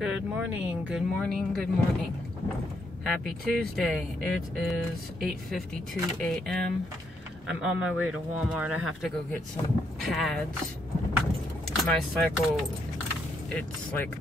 Good morning, good morning, good morning. Happy Tuesday. It is 8.52 a.m. I'm on my way to Walmart. I have to go get some pads. My cycle, it's like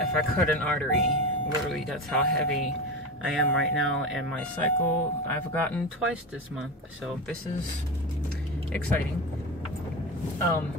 if I cut an artery. Literally, that's how heavy I am right now. And my cycle, I've gotten twice this month. So this is exciting. Um,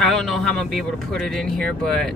I don't know how I'm gonna be able to put it in here, but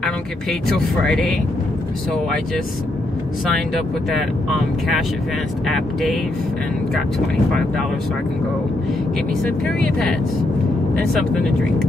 I don't get paid till Friday, so I just signed up with that um, cash advanced app Dave and got $25 so I can go get me some period pads and something to drink.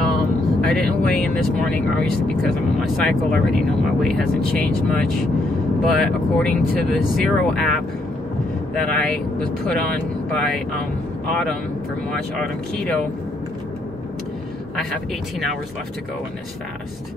Um, I didn't weigh in this morning, obviously because I'm on my cycle. I already know my weight hasn't changed much, but according to the Zero app that I was put on by um, Autumn from Watch Autumn Keto I have 18 hours left to go in this fast.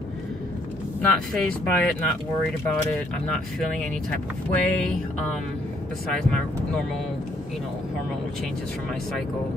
Not phased by it, not worried about it. I'm not feeling any type of way um, besides my normal, you know, hormonal changes from my cycle.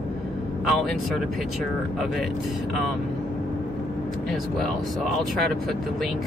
I'll insert a picture of it um, as well. So I'll try to put the link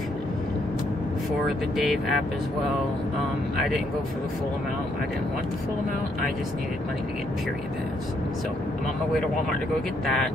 for the Dave app as well. Um, I didn't go for the full amount. I didn't want the full amount. I just needed money to get period pads. So I'm on my way to Walmart to go get that.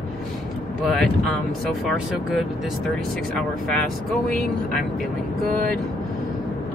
But um, so far, so good with this 36 hour fast going. I'm feeling good.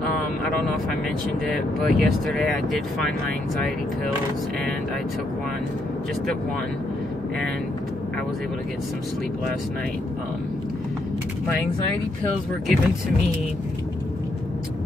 Um, I don't know if I mentioned it, but yesterday I did find my anxiety pills and I took one, just the one, and I was able to get some sleep last night. Um, my anxiety pills were given to me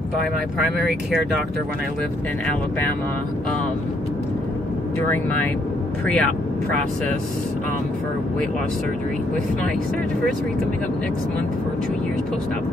by my primary care doctor when I lived in Alabama um, during my pre-op process um, for weight loss surgery with my anniversary coming up next month for two years post-op.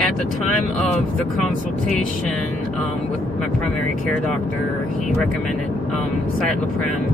At the time of the consultation um, with my primary care doctor, he recommended um,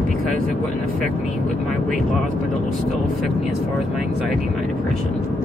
because it wouldn't affect me with my weight loss, but it will still affect me as far as my anxiety and my depression.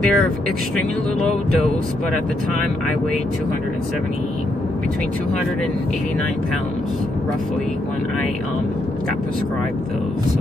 They're extremely low dose, but at the time I weighed 270 between 289 pounds roughly when I um, got prescribed those. So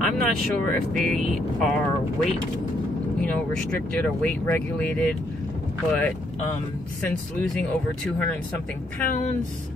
I'm not sure if they are weight, you know, restricted or weight regulated. But um, since losing over 200 something pounds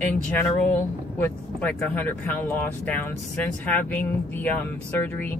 in general, with like a 100 pound loss down since having the um, surgery,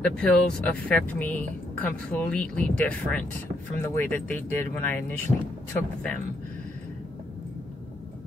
the pills affect me completely different from the way that they did when I initially took them.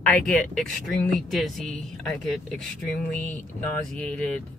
I get extremely dizzy, I get extremely nauseated,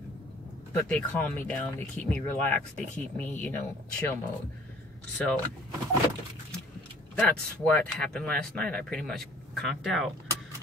but they calm me down, they keep me relaxed, they keep me, you know, chill mode. So that's what happened last night. I pretty much conked out.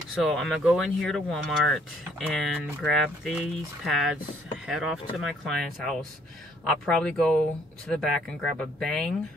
So I'm gonna go in here to Walmart and grab these pads, head off to my client's house. I'll probably go to the back and grab a bang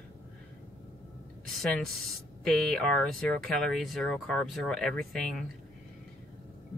since they are zero calories, zero carbs, zero everything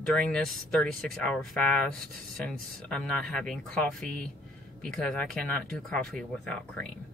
during this 36 hour fast since I'm not having coffee because I cannot do coffee without cream.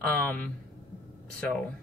Um, so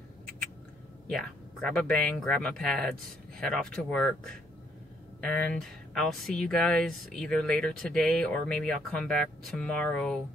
yeah, grab a bang, grab my pads, head off to work, and I'll see you guys either later today or maybe I'll come back tomorrow.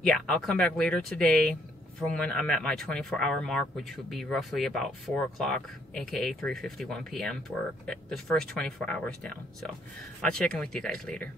Yeah, I'll come back later today from when I'm at my 24 hour mark, which would be roughly about 4 o'clock, aka 3.51 p.m. for the first 24 hours down. So I'll check in with you guys later.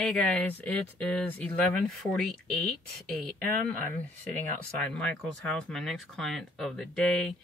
Hey guys, it is 11:48 a.m. I'm sitting outside Michael's house, my next client of the day.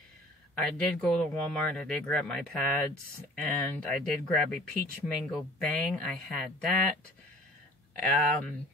I did go to Walmart, I did grab my pads, and I did grab a peach mango bang. I had that. Um,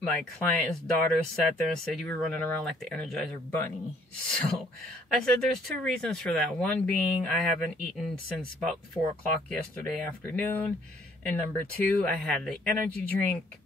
my client's daughter sat there and said you were running around like the Energizer Bunny. So I said there's two reasons for that. One being I haven't eaten since about 4 o'clock yesterday afternoon and number two, I had the energy drink.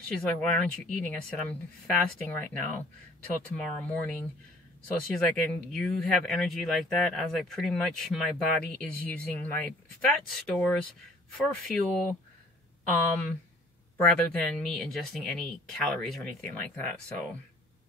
She's like, why aren't you eating? I said, I'm fasting right now till tomorrow morning. So she's like, and you have energy like that? I was like, pretty much my body is using my fat stores for fuel um, rather than me ingesting any calories or anything like that. So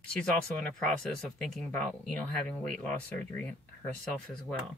she's also in the process of thinking about, you know, having weight loss surgery herself as well.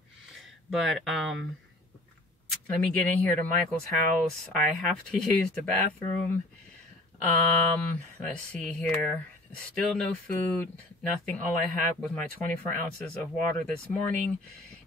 But um, let me get in here to Michael's house. I have to use the bathroom. Um, let's see here. Still no food, nothing. All I had was my 24 ounces of water this morning.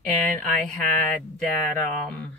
And I had that, um,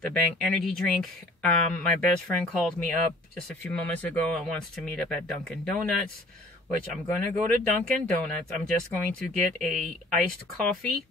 the Bang energy drink. Um, my best friend called me up just a few moments ago and wants to meet up at Dunkin' Donuts, which I'm going to go to Dunkin' Donuts. I'm just going to get a iced coffee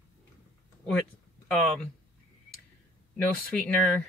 with um, no sweetener,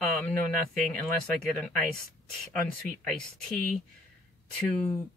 um, no nothing, unless I get an iced, unsweet iced tea to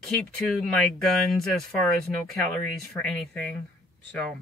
keep to my guns as far as no calories for anything. So,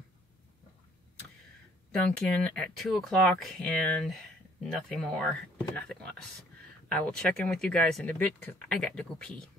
Dunkin' at 2 o'clock and nothing more, nothing less. I will check in with you guys in a bit because I got to go pee.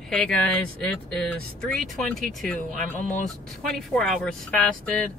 Hey guys, it is 3.22. I'm almost 24 hours fasted.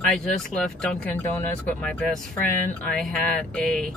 I just left Dunkin' Donuts with my best friend. I had a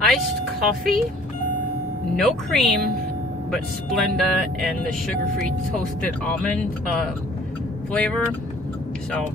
iced coffee, no cream, but Splenda and the sugar-free toasted almond uh, flavor. So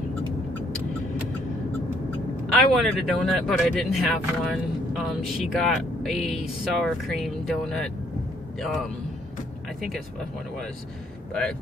I wanted a donut, but I didn't have one. Um, she got a sour cream donut. Um, I think it's what it was. But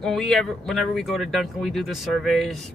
when we ever, whenever we go to Dunkin', we do the surveys,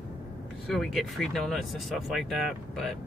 so we get free donuts and stuff like that. But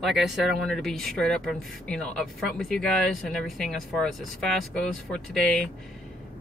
like I said, I wanted to be straight up and you know up front with you guys and everything as far as this fast goes for today.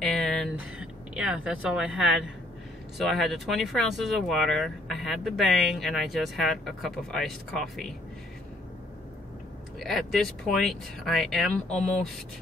And yeah, that's all I had. So I had the 24 ounces of water, I had the bang, and I just had a cup of iced coffee. At this point, I am almost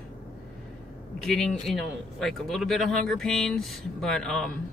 getting, you know, like a little bit of hunger pains, but um,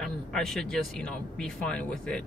I'm, I should just, you know, be fine with it.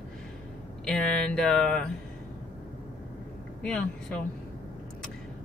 And uh, yeah, so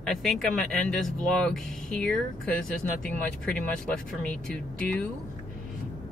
I think I'm gonna end this vlog here because there's nothing much, pretty much left for me to do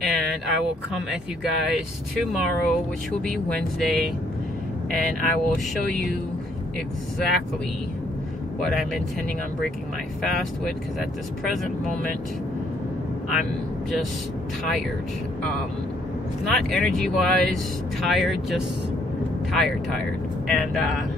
and I will come at you guys tomorrow, which will be Wednesday, and I will show you exactly what I'm intending on breaking my fast with because at this present moment, I'm just tired. Um, not energy wise, tired, just tired, tired. And uh,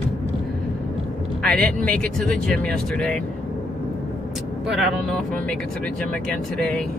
I didn't make it to the gym yesterday, but I don't know if I'm gonna make it to the gym again today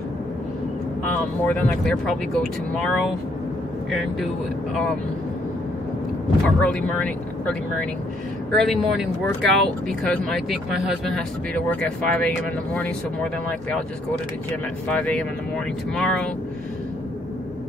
um, more than likely, I'll probably go tomorrow and do um, a early morning, early morning, early morning workout because my, I think my husband has to be to work at 5 a.m. in the morning. So more than likely, I'll just go to the gym at 5 a.m. in the morning tomorrow.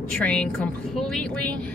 Train completely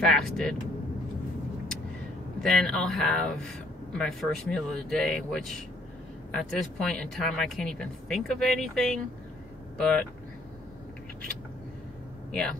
fasted. Then I'll have my first meal of the day, which at this point in time, I can't even think of anything. But yeah,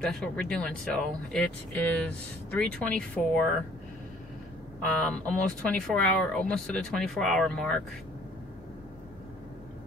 that's what we're doing. So it is 324, um, almost 24 hour, almost to the 24 hour mark.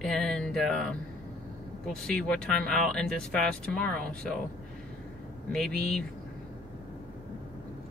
And uh, we'll see what time I'll end this fast tomorrow. So maybe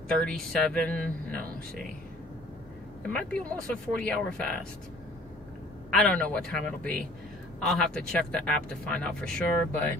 37, no, see. It might be almost a 40 hour fast. I don't know what time it'll be. I'll have to check the app to find out for sure, but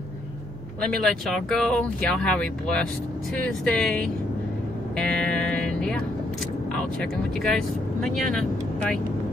let me let y'all go. Y'all have a blessed Tuesday. And yeah, I'll check in with you guys mañana. Bye.